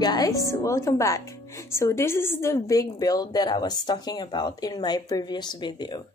Guys, welcome back. So this is the big build that I was talking about in my previous video.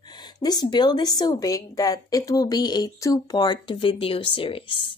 This build is so big that it will be a two-part video series.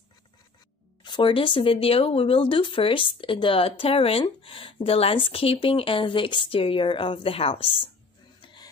For this video, we will do first the terrain, the landscaping, and the exterior of the house.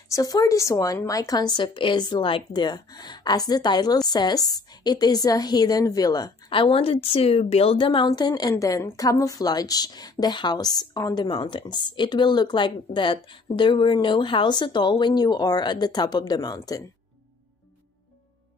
So for this one, my concept is like the, as the title says, it is a hidden villa. I wanted to build the mountain and then camouflage the house on the mountains. It will look like that there were no house at all when you are at the top of the mountain.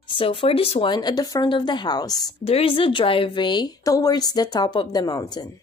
So for this one, at the front of the house, there is a driveway towards the top of the mountain.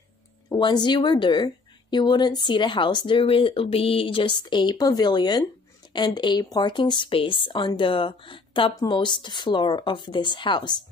Once you were there, you wouldn't see the house. There will be just a pavilion and a parking space on the topmost floor of this house.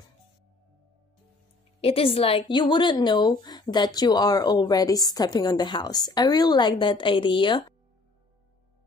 It is like you wouldn't know that you are already stepping on the house. I really like that idea.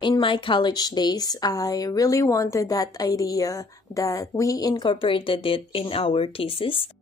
In my college days, I really wanted that idea that we incorporated it in our thesis.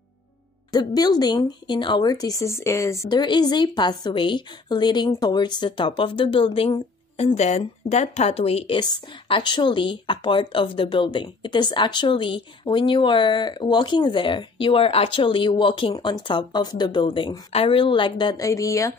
The building in our thesis is there is a pathway leading towards the top of the building and then that pathway is actually a part of the building. It is actually, when you are walking there, you are actually walking on top of the building. I really like that idea.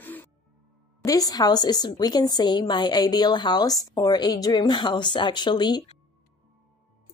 This house is, we can say, my ideal house or a dream house actually.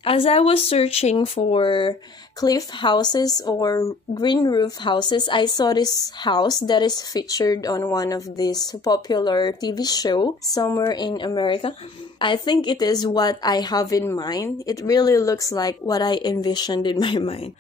As I was searching for cliff houses or green roof houses, I saw this house that is featured on one of these popular TV show somewhere in America. I think it is what I have in mind. It really looks like what I envisioned in my mind.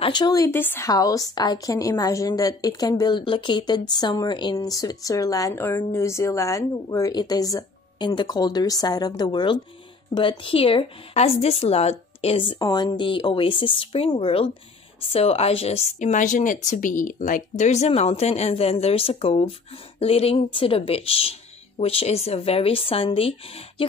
Actually, this house, I can imagine that it can be located somewhere in Switzerland or New Zealand where it is in the colder side of the world. But here, as this lot is on the Oasis Spring World, so I just imagine it to be like there's a mountain and then there's a cove leading to the beach, which is a very sandy. You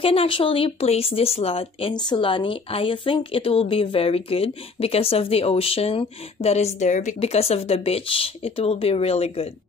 can actually place this lot in Sulani. I think it will be very good because of the ocean that is there, because of the beach. It will be really good.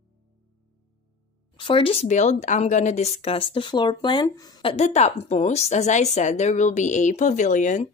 For this build, I'm gonna discuss the floor plan. At the topmost, as I said, there will be a pavilion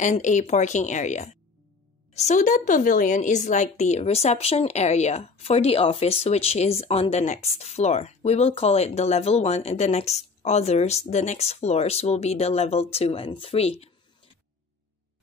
and a parking area. So that pavilion is like the reception area for the office which is on the next floor. We will call it the level 1 and the next others, the next floors will be the level 2 and 3.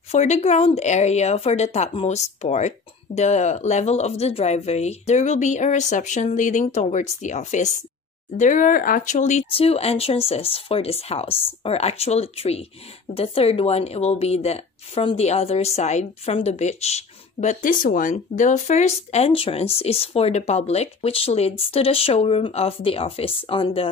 For the ground area for the topmost part, the level of the driveway, there will be a reception leading towards the office. There are actually two entrances for this house, or actually three. The third one will be the from the other side from the beach. But this one, the first entrance is for the public, which leads to the showroom of the office on the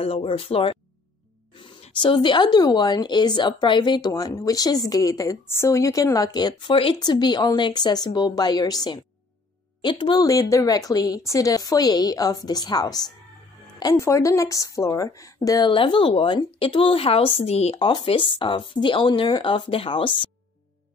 lower floor. So the other one is a private one, which is gated, so you can lock it for it to be only accessible by your SIM. It will lead directly to the foyer of this house. And for the next floor, the level 1, it will house the office of the owner of the house.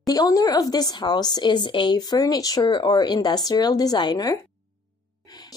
The owner of this house is a furniture or industrial designer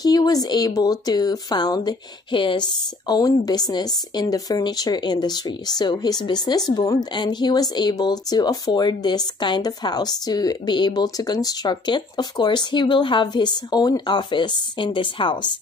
he was able to found his own business in the furniture industry. So his business boomed and he was able to afford this kind of house to be able to construct it. Of course, he will have his own office in this house.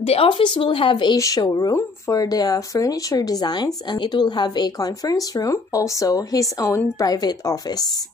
The office will have a showroom for the furniture designs and it will have a conference room, also his own private office.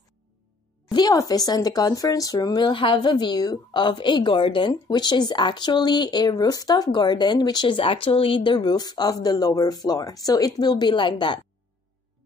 The office and the conference room will have a view of a garden, which is actually a rooftop garden, which is actually the roof of the lower floor. So it will be like that.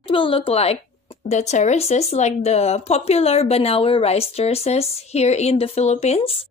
It will look like the terraces, like the popular Banaue rice terraces here in the Philippines.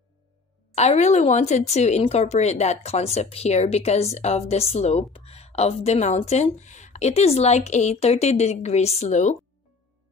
I really wanted to incorporate that concept here because of the slope of the mountain. It is like a 30 degree slope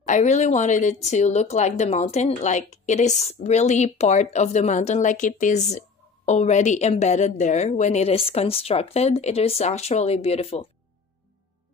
I really wanted it to look like the mountain, like it is really part of the mountain, like it is already embedded there when it is constructed. It is actually beautiful.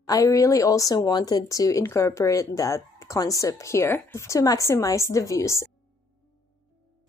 I really also wanted to incorporate that concept here to maximize the views.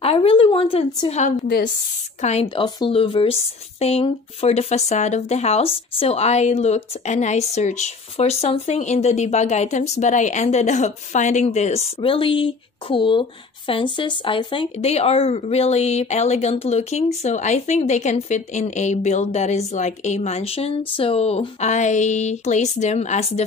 I really wanted to have this kind of louvers thing for the facade of the house. So I looked and I searched for something in the debug items, but I ended up finding this really cool fences i think. They are really elegant looking so i think they can fit in a build that is like a mansion. So i placed them as the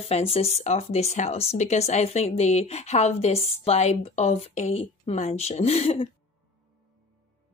fences of this house because i think they have this vibe of a mansion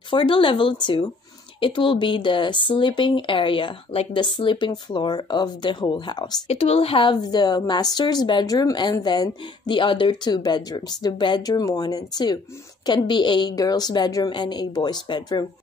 For the level 2, it will be the sleeping area, like the sleeping floor of the whole house. It will have the master's bedroom and then the other two bedrooms. The bedroom 1 and 2 can be a girl's bedroom and a boy's bedroom.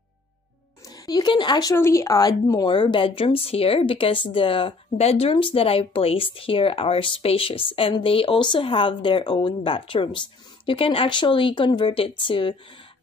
You can actually add more bedrooms here because the bedrooms that I placed here are spacious and they also have their own bathrooms. You can actually convert it to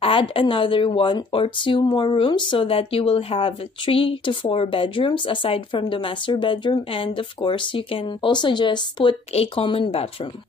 add another one or two more rooms so that you will have three to four bedrooms aside from the master bedroom. And of course you can also just put a common bathroom.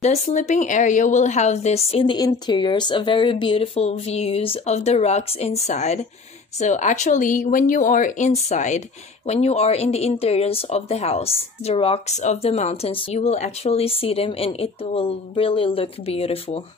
The sleeping area will have this in the interiors a very beautiful views of the rocks inside. So actually when you are inside when you are in the interiors of the house the rocks of the mountains you will actually see them and it will really look beautiful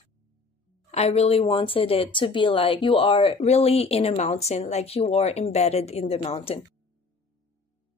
I really wanted it to be like you are really in a mountain, like you are embedded in the mountain.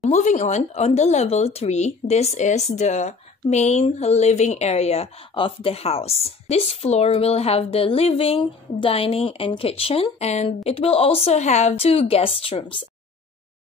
Moving on, on the level 3, this is the main living area of the house. This floor will have the living, dining, and kitchen, and it will also have two guest rooms.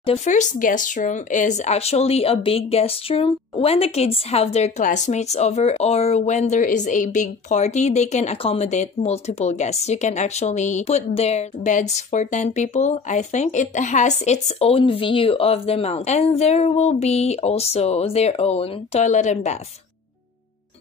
The first guest room is actually a big guest room. When the kids have their classmates over or when there is a big party, they can accommodate multiple guests. You can actually put their beds for 10 people, I think. It has its own view of the mountain. And there will be also their own toilet and bath.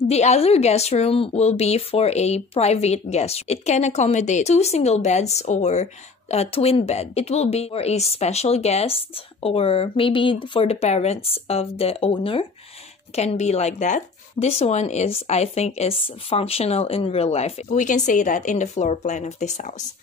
The other guest room will be for a private guest. It can accommodate two single beds or a twin bed. It will be for a special guest or maybe for the parents of the owner. Can be like that. This one is, I think, is functional in real life. We can say that in the floor plan of this house.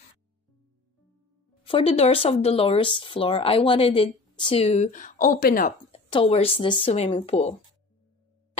For the doors of the lowest floor, I wanted it to open up towards the swimming pool.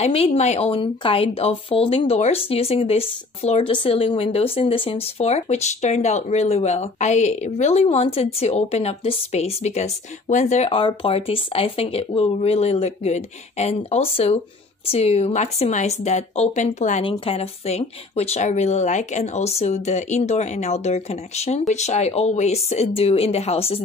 I made my own kind of folding doors using this floor to ceiling windows in The Sims 4, which turned out really well. I really wanted to open up this space because when there are parties, I think it will really look good. And also, to maximize that open planning kind of thing, which I really like, and also the indoor and outdoor connection, which I always do in the houses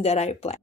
that I plan.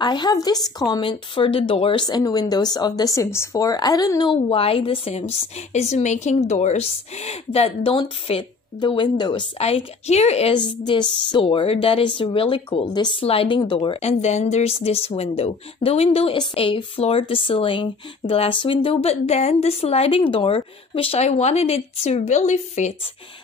I have this comment for the doors and windows of The Sims 4. I don't know why The Sims is making doors that don't fit the windows. I here is this door that is really cool, this sliding door, and then there's this window. The window is a floor to ceiling glass window, but then the sliding door, which I wanted it to really fit,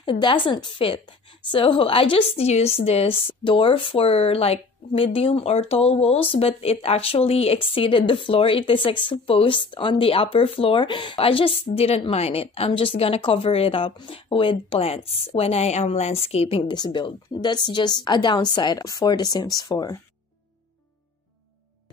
doesn't fit. So I just use this door for like medium or tall walls, but it actually exceeded the floor. It is exposed on the upper floor. I just didn't mind it. I'm just gonna cover it up with plants when I am landscaping this build. That's just a downside for The Sims 4.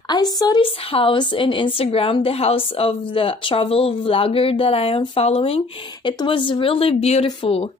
I saw this house in Instagram, the house of the travel vlogger that I am following. It was really beautiful.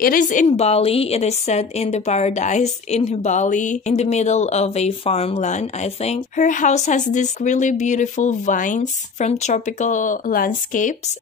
It is in Bali. It is set in the paradise in Bali, in the middle of a farmland, I think. Her house has this really beautiful vines from tropical landscapes.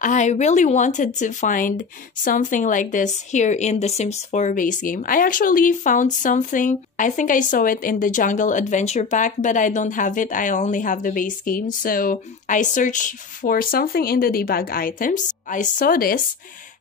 I really wanted to find something like this here in the Sims 4 base game. I actually found something. I think I saw it in the Jungle Adventure Pack, but I don't have it. I only have the base game. So I searched for something in the debug items. I saw this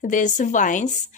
these vines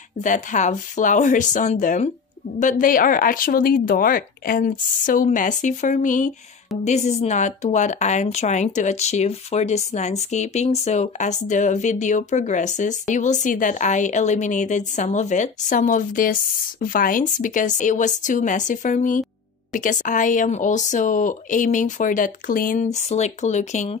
that have flowers on them, but they are actually dark and so messy for me. This is not what I'm trying to achieve for this landscaping. So as the video progresses, you will see that I eliminated some of it, some of these vines because it was too messy for me because I am also aiming for that clean, slick looking,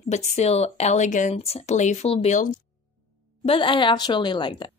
but still elegant, playful build but I actually like that.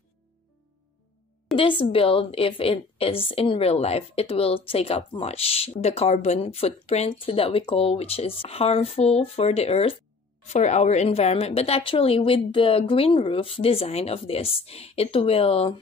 this build if it is in real life it will take up much the carbon footprint that we call which is harmful for the earth for our environment. But actually with the green roof design of this it will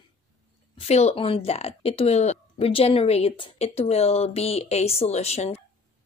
fill on that. It will regenerate. It will be a solution.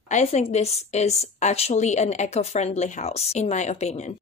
I think this is actually an eco-friendly house in my opinion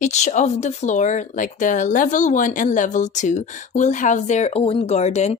each of the floor, like the level 1 and level 2, will have their own garden,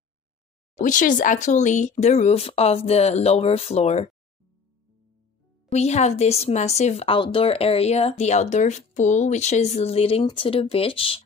which is actually the roof of the lower floor. We have this massive outdoor area, the outdoor pool, which is leading to the beach.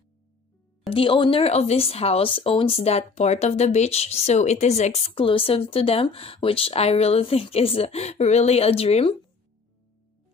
The owner of this house owns that part of the beach, so it is exclusive to them, which I really think is really a dream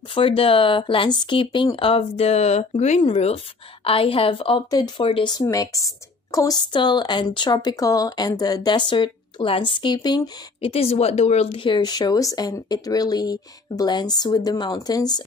for the landscaping of the green roof, I have opted for this mixed coastal and tropical and the desert landscaping. It is what the world here shows and it really blends with the mountains.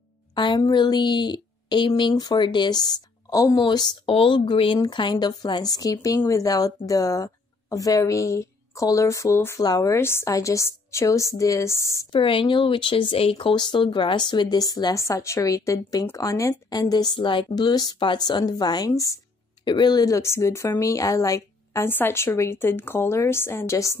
I am really aiming for this almost all green kind of landscaping without the very colorful flowers. I just chose this perennial which is a coastal grass with this less saturated pink on it and this like blue spots on the vines. It really looks good for me. I like unsaturated colors and just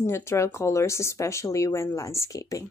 neutral colors especially when landscaping.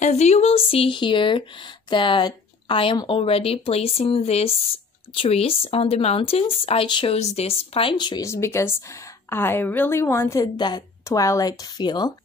As you will see here that I am already placing these trees on the mountains. I chose these pine trees because I really wanted that twilight feel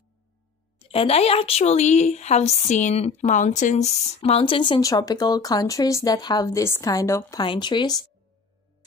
and I actually have seen mountains, mountains in tropical countries that have this kind of pine trees.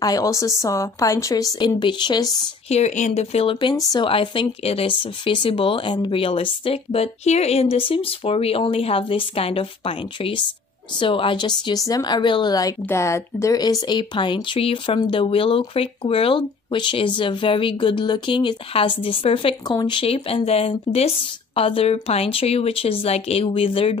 I also saw pine trees in beaches here in the Philippines, so I think it is feasible and realistic. But here in The Sims 4, we only have this kind of pine trees. So I just use them. I really like that there is a pine tree from the Willow Creek world, which is a very good looking. It has this perfect cone shape, and then this other pine tree, which is like a withered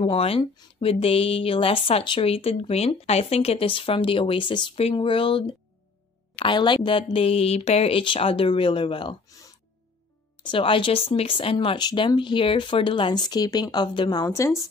one with a less saturated green. I think it is from the Oasis Spring World. I like that they pair each other really well. So I just mix and match them here for the landscaping of the mountains.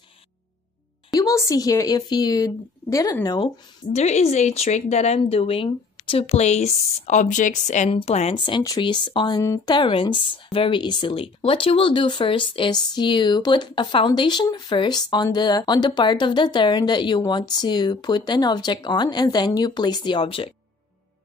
You will see here if you didn't know, there is a trick that I'm doing to place objects and plants and trees on terrains very easily. What you will do first is you put a foundation first on the on the part of the terrain that you want to put an object on and then you place the object.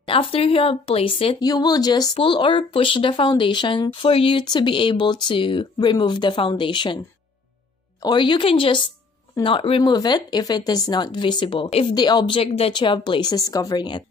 After you have placed it, you will just pull or push the foundation for you to be able to remove the foundation. Or you can just not remove it if it is not visible, if the object that you have placed is covering it.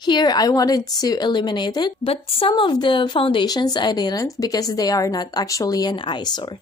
Here, I wanted to eliminate it, but some of the foundations I didn't because they are not actually an eyesore.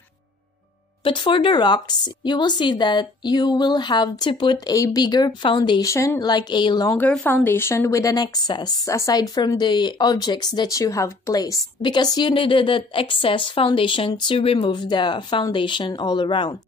But for the rocks, you will see that you will have to put a bigger foundation, like a longer foundation with an excess, aside from the objects that you have placed. Because you needed that excess foundation to remove the foundation all around.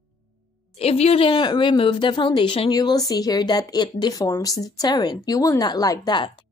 If you didn't remove the foundation, you will see here that it deforms the terrain. You will not like that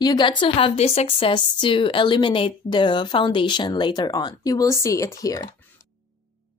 you got to have this access to eliminate the foundation later on. You will see it here.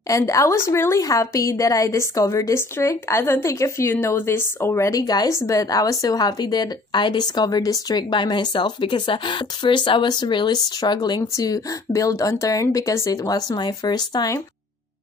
And I was really happy that I discovered this trick. I don't think if you know this already, guys, but I was so happy that I discovered this trick by myself because uh, at first I was really struggling to build on turn because it was my first time.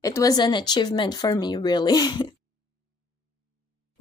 It was an achievement for me, really.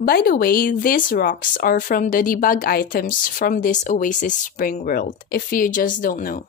By the way, these rocks are from the debug items from this Oasis Spring World, if you just don't know.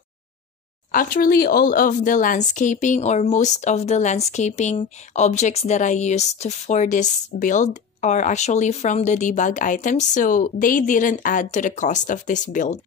Actually, all of the landscaping or most of the landscaping objects that I used for this build are actually from the debug items, so they didn't add to the cost of this build.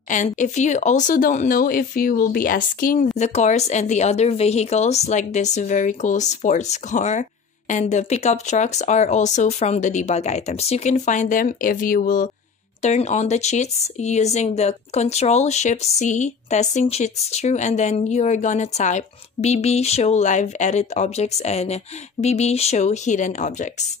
And if you also don't know if you will be asking the cars and the other vehicles like this very cool sports car and the pickup trucks are also from the debug items. You can find them if you will turn on the cheats using the control shift C testing cheats true and then you're gonna type BB show live edit objects and BB show hidden objects.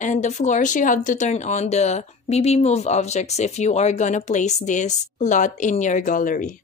And of course, you have to turn on the BB Move objects if you are gonna place this lot in your gallery.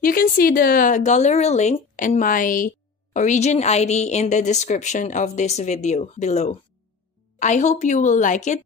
You can see the gallery link and my origin ID in the description of this video below. I hope you will like it.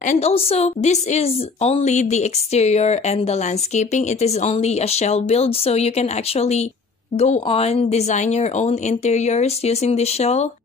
And also, this is only the exterior and the landscaping. It is only a shell build, so you can actually go on design your own interiors using the shell.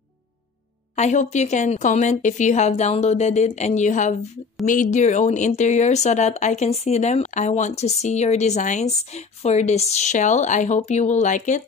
I hope you can comment if you have downloaded it and you have made your own interior so that I can see them. I want to see your designs for this shell. I hope you will like it.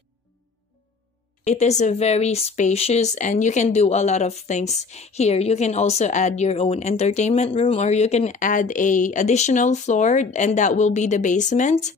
It is a very spacious and you can do a lot of things here. You can also add your own entertainment room or you can add a additional floor and that will be the basement.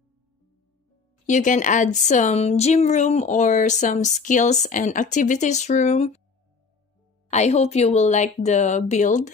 You can add some gym room or some skills and activities room. I hope you will like the build.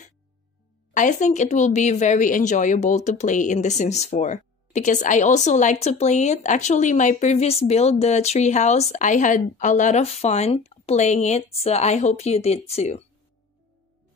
I think it will be very enjoyable to play in The Sims 4 because I also like to play it. Actually, my previous build, the treehouse, I had a lot of fun playing it, so I hope you did too.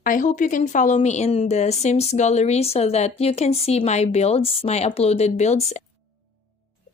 I hope you can follow me in the Sims gallery so that you can see my builds, my uploaded builds.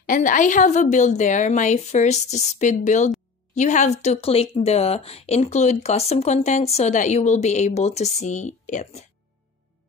And I have a build there, my first speed build. You have to click the include custom content so that you will be able to see it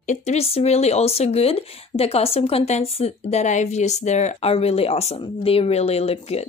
it is really also good. The custom contents that I've used there are really awesome. They really look good.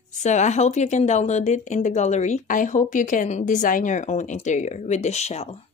so I hope you can download it in the gallery. I hope you can design your own interior with this shell.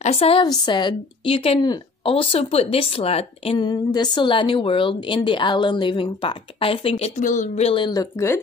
As I have said, you can also put this slot in the Sulani world in the Island Living Pack. I think it will really look good.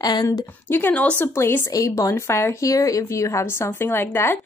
And you can also place a bonfire here if you have something like that.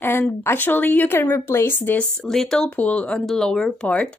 And actually, you can replace this little pool on the lower part.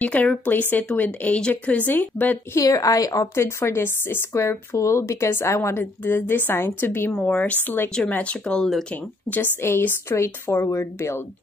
You can replace it with a jacuzzi, but here I opted for this square pool because I wanted the design to be more slick, geometrical looking. Just a straightforward build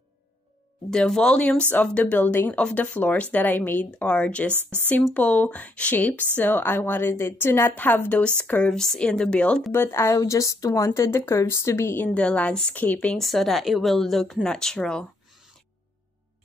the volumes of the building of the floors that I made are just simple shapes. So I wanted it to not have those curves in the build but I just wanted the curves to be in the landscaping so that it will look natural.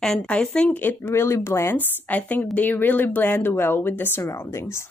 And I think it really blends. I think they really blend well with the surroundings.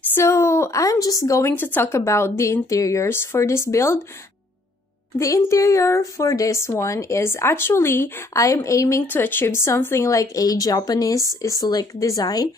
So I'm just going to talk about the interiors for this build the interior for this one is actually I'm aiming to achieve something like a Japanese slick design.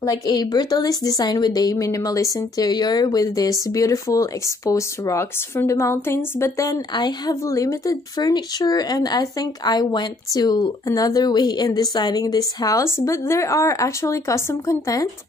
Like a brutalist design with a minimalist interior with these beautiful exposed rocks from the mountains. But then i have limited furniture and i think i went to another way in designing this house. But there are actually custom content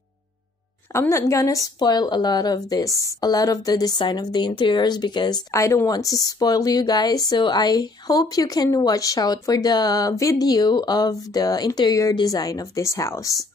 I'm not gonna spoil a lot of this, a lot of the design of the interiors because I don't want to spoil you guys. So I hope you can watch out for the video of the interior design of this house.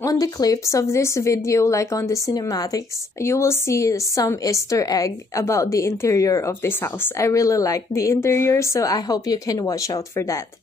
On the clips of this video, like on the cinematics, you will see some Easter egg about the interior of this house. I really like the interior, so I hope you can watch out for that.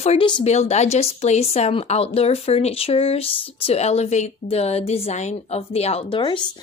For this build, I just placed some outdoor furnitures to elevate the design of the outdoors.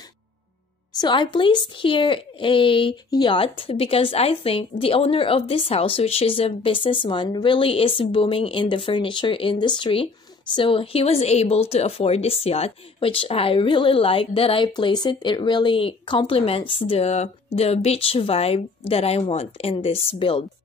So I placed here a yacht because I think the owner of this house, which is a businessman, really is booming in the furniture industry. So he was able to afford this yacht, which I really like that I place it. It really complements the the beach vibe that I want in this build.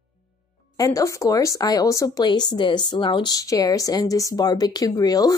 And of course, I also placed this lounge chairs and this barbecue grill.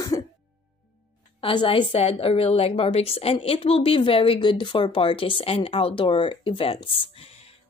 As I said, I really like barbecues and it will be very good for parties and outdoor events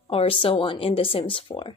or so on in The Sims 4.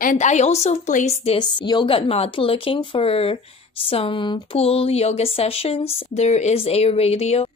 And I also placed this yoga mat looking for some pool yoga sessions. There is a radio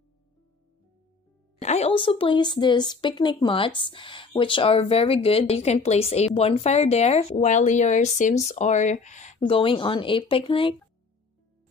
I also place these picnic mats, which are very good. You can place a bonfire there while your Sims are going on a picnic.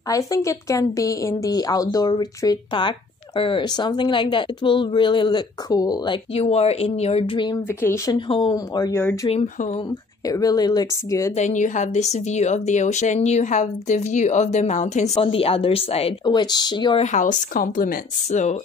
I think it can be in the outdoor retreat pack or something like that. It will really look cool. Like you are in your dream vacation home or your dream home. it really looks good. Then you have this view of the ocean. Then you have the view of the mountains on the other side, which your house complements. So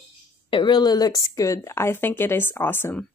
it really looks good. I think it is awesome.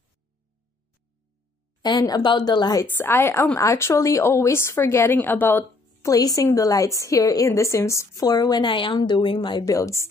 And about the lights, I am actually always forgetting about placing the lights here in The Sims 4 when I am doing my builds.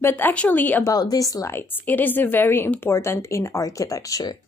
But actually about these lights, it is very important in architecture.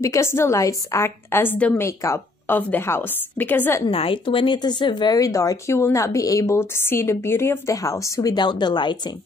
Because the lights act as the makeup of the house. Because at night, when it is very dark, you will not be able to see the beauty of the house without the lighting.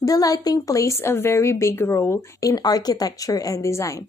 The lighting plays a very big role in architecture and design.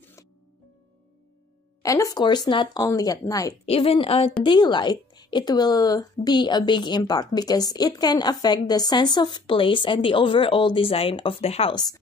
And of course, not only at night, even at daylight, it will be a big impact because it can affect the sense of place and the overall design of the house.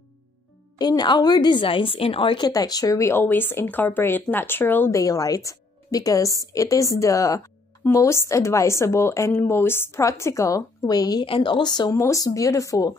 In our designs in architecture, we always incorporate natural daylight because it is the most advisable and most practical way and also most beautiful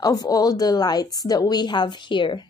of all the lights that we have here.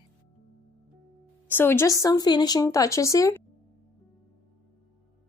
So just some finishing touches here.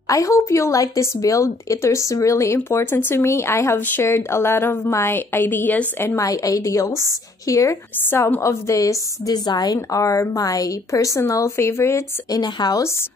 I hope you like this build. It is really important to me. I have shared a lot of my ideas and my ideals here. Some of this design are my personal favorites in a house.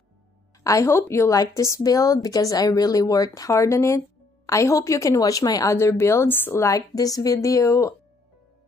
I hope you like this build because I really worked hard on it. I hope you can watch my other builds, like this video,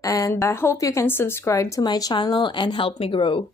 and I hope you can subscribe to my channel and help me grow.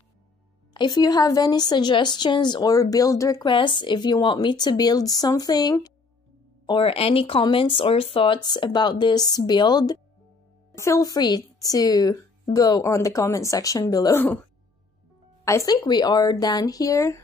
If you have any suggestions or build requests, if you want me to build something, or any comments or thoughts about this build, feel free to go on the comment section below. I think we are done here.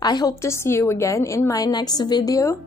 I hope to see you again in my next video.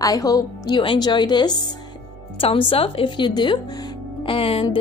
I hope you enjoy this. Thumbs up if you do. And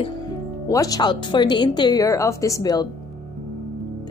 watch out for the interior of this build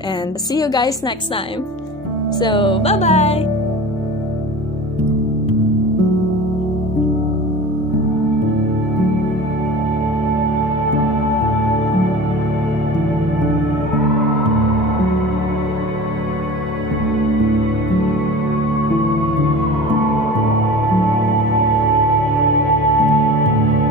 and see you guys next time. So, bye bye!